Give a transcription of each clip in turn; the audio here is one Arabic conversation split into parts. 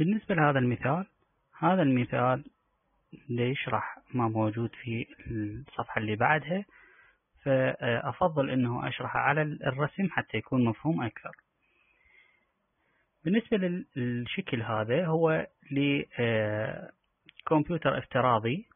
بالنسبة لهذا المثال هذا المثال ليشرح ما موجود في الصفحة اللي بعدها؟ فأفضل أنه أشرحه على الرسم حتى يكون مفهوم أكثر. بالنسبة للشكل هذا هو لكمبيوتر افتراضي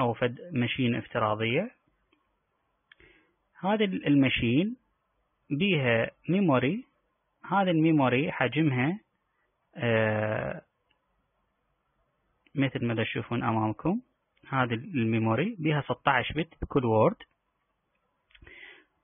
أو فد مشين افتراضية. هذه المشين بيها memory هذا ال memory حجمها مثل ما تشوفون أمامكم هذه ال memory بها 16 bit بكل word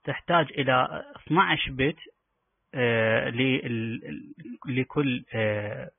تحتاج إلى 12 bit آه، لكل آه،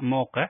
موقع.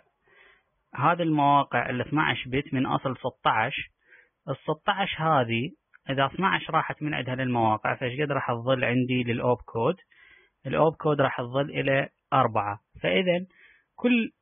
هذه المواقع ال 12 bit من أصل 16 ال 16 هذه إذا 12 راحت من عندها للمواقع فإيش قد راح تظل عندي لل opcode؟ ال opcode راح تظل إلى أربعة. فإذا كل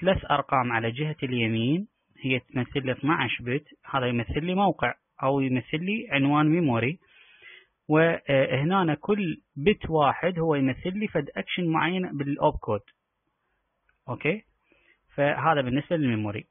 ثلاث أرقام على جهة اليمين هي تمثل لي 12 bit. هذا يمثل لي موقع أو يمثل لي عنوان memory وهنا كل bit واحد هو يمثل لي فد أكشن معين بال opcode. okay؟ فهذا بالنسبة لل memory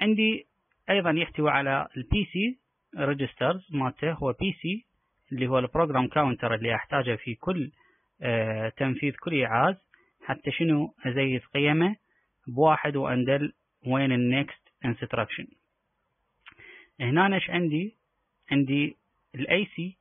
عندي أيضا يحتوي على ال PC registers مالته. هو PC اللي هو ال program counter اللي أحتاجه في كل آه تنفيذ كل إيعاز حتى شنو أزيد قيمه بواحد وأندل وين ال next instruction هنا إيش عندي؟ عندي ال AC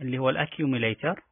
اللي هو ال accumulator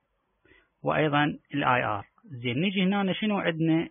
وأيضا ال IR زين نجي هنا شنو عندنا؟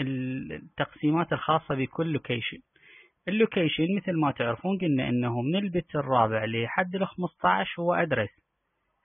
التقسيمات الخاصة بكل location ال location مثل ما تعرفون قلنا إنه من ال bit الرابع لحد ال 15 هو address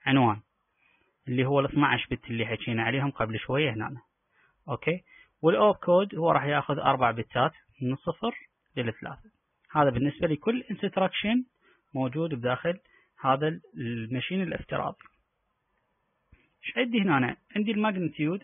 عنوان. اللي هو ال 12 bit اللي حكينا عليهم قبل شوية هنا. okay؟ وال opcode هو راح يأخذ أربع بتات من الصفر للثلاثة هذا بالنسبة لكل instruction موجود بداخل هذا ال machine الافتراضي إيش عندي هنا عندي ال magnitude.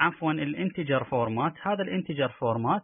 عفوا ال integer format هذا ال integer format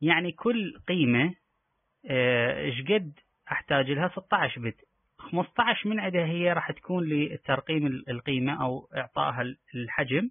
يعني كل قيمة آه، إيش قد أحتاج لها؟ 16 bit. 15 من عندها هي راح تكون لترقيم القيمة أو إعطائها الحجم.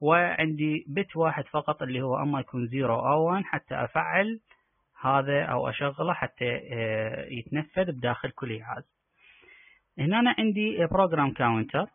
وعندي bit واحد فقط اللي هو أما يكون 0 أو 1 حتى أفعل هذا أو أشغله حتى آه، يتنفذ بداخل كل ايعاز هنا عندي program counter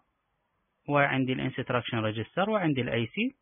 وعندي ال instruction register وعندي ال AC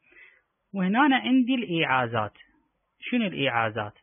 وهنا عندي الايعازات شنو الايعازات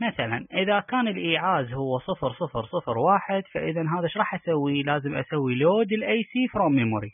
مثلا إذا كان الإيعاز هو صفر صفر صفر واحد فاذا هذا إيش راح أسوي؟ لازم أسوي load ال AC from memory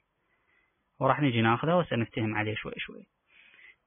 وراح نجي ناخذه وسنفتهم عليه شوي شوي.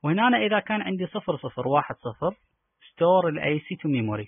وهنا إذا كان عندي صفر صفر واحد صفر store ال AC to memory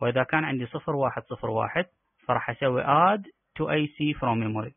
وإذا كان عندي صفر واحد صفر واحد فراح أسوي add to AC from memory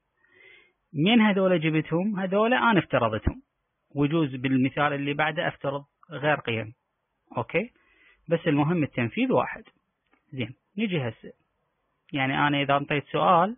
منين هذول جبتهم؟ هذول أنا افترضتهم. ويجوز بالمثال اللي بعده افترض غير قيم. okay؟ بس المهم التنفيذ واحد. زين نجي هسه. يعني أنا إذا انطيت سؤال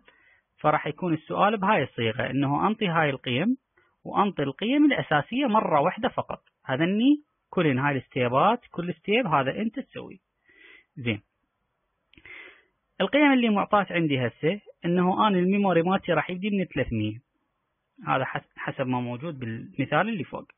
فراح يكون السؤال بهاي الصيغة إنه انطي هاي القيم وانطي القيم الأساسية مرة واحدة فقط. هذا إني كل هاي الستيبات كل step هذا أنت تسوي. زين. القيم اللي معطاة عندي هسه إنه أنا ال memory مالتي راح يبدي من 300 هذا حسب ما موجود بالمثال اللي فوق.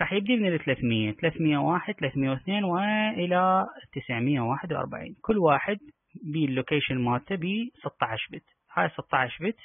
راح يبدي من 300 301 302 وإلى 941 كل واحد بال location مالته ب 16 bit. هاي 16 bit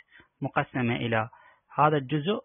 مقسمة إلى هذا الجزء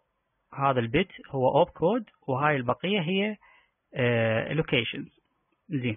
هذا ال bit هو opcode وهاي البقية هي locations آه، زين.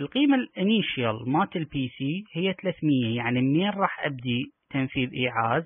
القيمة ال initial مالت ال PC هي 300 يعني منين راح أبدي تنفيذ إيعاز؟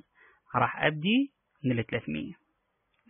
راح أبدي من ال 300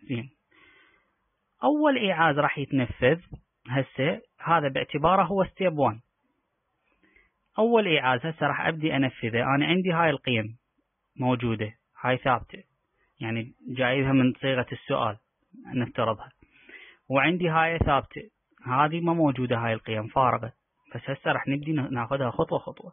زين. أول ايعاز راح يتنفذ هسه هذا باعتباره هو step 1 أول ايعاز هسه راح أبدي أنفذه. أنا عندي هاي القيم موجودة. هاي ثابتة. يعني جايبها من صيغة السؤال. نفترضها. وعندي هاي ثابتة. هذه ما موجودة هاي القيم فارغة. بس هسه راح نبدي ناخذها خطوة خطوة.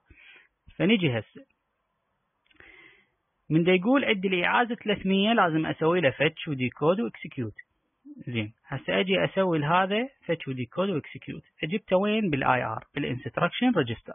فنجي هسه. من دا يقول عندي الإيعاز 300 لازم أسوي له fetch و decode و execute. زين. هسه أجي أسوي لهذا fetch و decode و execute جبته وين؟ بال IR بال instruction register.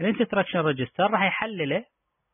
ال instruction register راح يحلله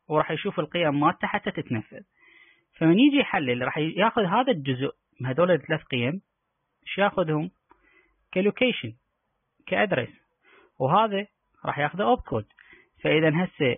وراح يشوف القيم مالته حتى تتنفذ. فمن يجي يحلل راح ياخذ هذا الجزء هذول الثلاث قيم إيش ياخذهم؟ ك location ك address وهذا راح ياخذه opcode. فإذا هسه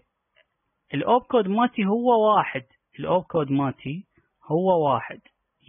ال opcode مالتي هو واحد. ال opcode مالتي هو واحد.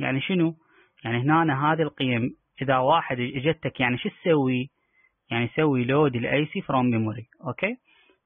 يعني شنو؟ يعني هنا أنا هذه القيم إذا واحد اجتك يعني شو تسوي؟ يعني سوي load ال AC from memory okay؟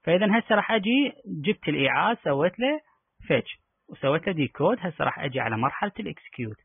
فإذا هسه راح أجي جبت الايعاز سويت له fetch وسويت له decode هسه راح أجي على مرحلة ال execute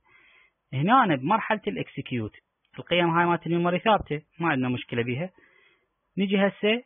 هنا أنا بمرحله ال execute القيم هاي مالت ال memory ثابتة ما عندنا مشكلة بها نجي هسه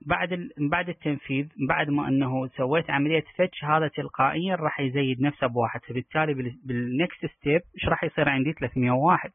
بعد بعد التنفيذ بعد ما أنه سويت عملية fetch هذا تلقائيا راح يزيد نفسه بواحد فبالتالي بال next step إيش راح يصير عندي؟ 301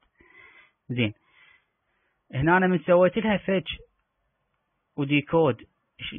زين. هنا أنا من سويت لها fetch و decode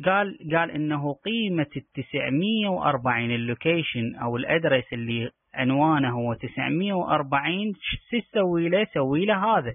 قال؟ قال إنه قيمة ال 940 ال location أو ال address اللي عنوانه هو 940 شو أسوي له؟ أسوي له هذا.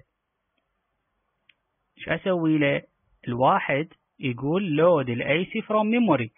شو أسوي له؟ الواحد يقول load ال AC from memory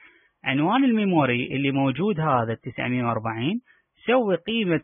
عنوان ال memory اللي موجود هذا 940 سوي قيمة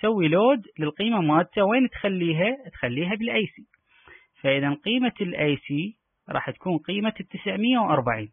سوي load للقيمة مالته. وين تخليها؟ تخليها بال AC فإذا قيمة ال AC راح تكون قيمة ال 940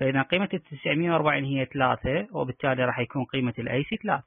فإذا قيمة ال 940 هي 3 وبالتالي راح يكون قيمة ال AC 3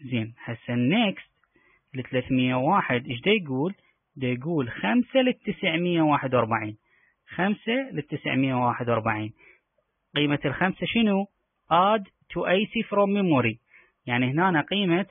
زين هسه ال next ل 301 إيش دا يقول؟ دا يقول 5 لل 941 5 لل 941 قيمة الخمسة شنو؟ add to AC from memory. يعني هنا قيمة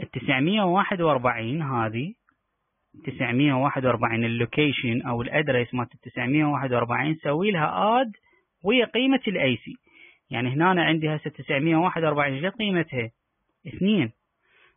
ال 941 هذه 941 ال location أو ال address مالت 941 سوي لها add وهي قيمة ال AC يعني هنا عندي هسه 941 إيش قيمتها؟ اثنين.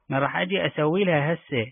من راح أجي أسوي لها هسه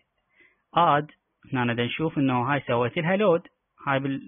add هنا نشوف إنه هاي سويت لها load هاي بال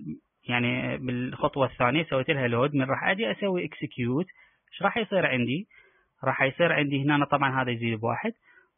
يعني بالخطوة الثانية سويت لها load من راح أجي أسوي execute إيش راح يصير عندي؟ راح يصير عندي هنا طبعا هذا يزيد بواحد.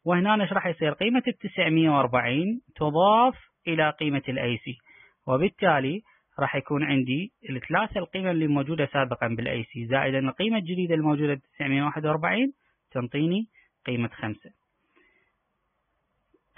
وهنا إيش راح يصير؟ قيمة ال 940 تضاف إلى قيمة ال AC وبالتالي راح يكون عندي الثلاثة القيمة اللي موجودة سابقا بال AC زائدا القيمة الجديدة الموجودة 941 تنطيني قيمة 5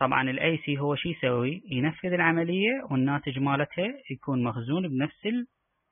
طبعا ال AC هو شو يسوي؟ ينفذ العملية والناتج مالتها يكون مخزون بنفس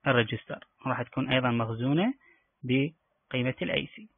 ال register راح تكون أيضا مخزونة بقيمة ال AC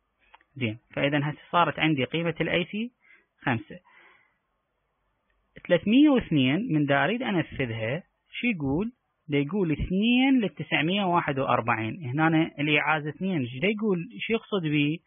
زين فاذا هسه صارت عندي قيمة ال AC خمسة. ثلاثمية واثنين من دا أريد أنفذها شو يقول؟ دا يقول اثنين للتسعمية واحد وأربعين. هنا الإيعاز اثنين. إيش دا يقول؟ شو يقصد به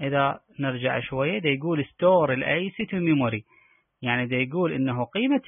إذا نرجع شوية دا يقول store ال AC to memory. يعني دا يقول إنه قيمة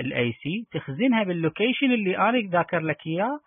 ال AC تخزنها بال location اللي أنا ذاكر لك إياه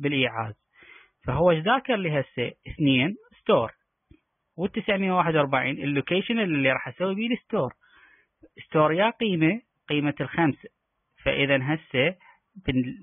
بالإيعاز. فهو إيش ذاكر لي هسه؟ اثنين store. وال 941 ال location اللي راح أسوي بيه ال store store يا قيمة قيمة الخمسة. فإذا هسه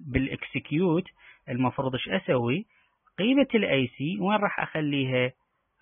بال execute المفروض إيش أسوي؟ قيمة ال AC وين راح أخليها؟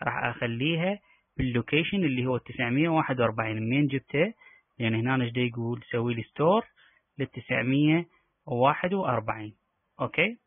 راح أخليها بال location اللي هو 941 منين جبته؟ لأن هنا إيش يقول سوي لي store لل 941 okay؟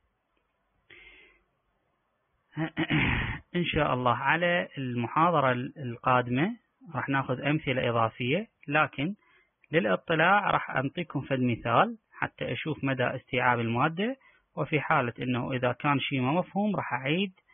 إن شاء الله على المحاضرة القادمة راح ناخذ أمثلة إضافية لكن للإطلاع راح أنطيكم فد مثال حتى أشوف مدى استيعاب المادة وفي حالة أنه إذا كان شيء ما مفهوم راح أعيد آه،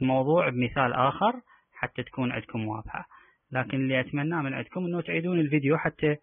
الموضوع بمثال آخر حتى تكون عندكم واضحة. لكن اللي أتمناه من عندكم أنه تعيدون الفيديو حتى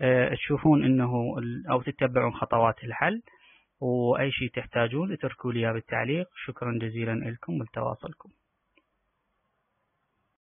آه، تشوفون أنه أو تتبعون خطوات الحل. وأي شيء تحتاجون اتركوا لي بالتعليق. شكرا جزيلا لكم ولتواصلكم.